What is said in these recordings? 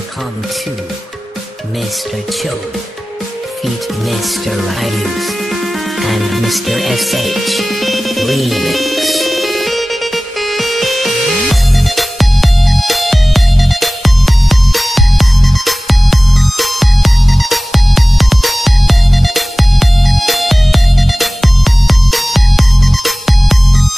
welcome to Mr. Cho, feat. Mr. Ryus, and Mr. SH. Read.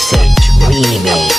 Percent Remix.